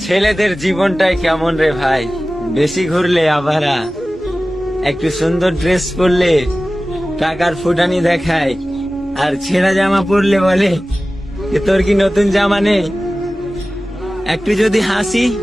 ছেলেদের জীবনটাই কেমন রে ভাই? বেশি ঘুরলে আবারা। একটু সুন্দর ড্রেস পরলে টাকার ফুটানি দেখায়। আর ছেঁড়া জামা পরলে বলে তোর কি নতুন জামা নেই? একটু যদি হাসি,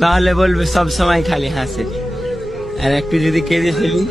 তাহলে বলবে, সব সময় খালি হাসে। আর একটু যদি কেঁদে ফেলি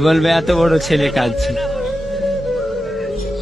বলবে, এত বড় ছেলে কাঁদছে।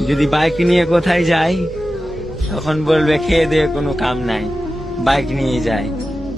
যদি বাইক নিয়ে কোথায় যাই তখন বলবে, খেয়ে দিয়ে কোনো কাম নাই। বাইক নিয়ে যায়।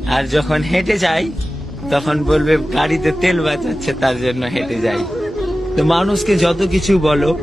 আর যখন হেঁটে যাই তখন বলবে গাড়িতে তেল বাঁচাচ্ছে, তার জন্য হেঁটে যাই। তো মানুষকে যত কিছু বলো,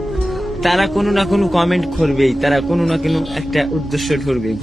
তারা কোনো না কোনো কমেন্ট করবেই, তারা কোনো না কোনো একটা উদ্দেশ্য ধরবেই।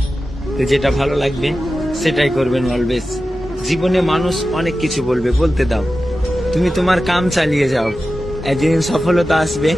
তো যেটা ভালো লাগবে, সেটাই করবেন অলওয়েজ জীবনে মানুষ অনেক কিছু বলবে, বলতে দাও। তুমি তোমার কাম চালিয়ে যাও। একদিন সফলতা আসবে,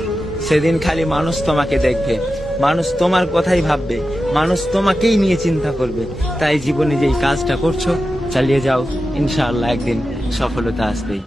সেদিন খালি মানুষ তোমাকে দেখবে। মানুষ তোমার কথাই ভাববে, মানুষ তোমাকেই নিয়ে চিন্তা করবে। তাই জীবনে যেই কাজটা করছ, চালিয়ে যাও। ইনশাআল্লাহ একদিন সফলতা আসবেই।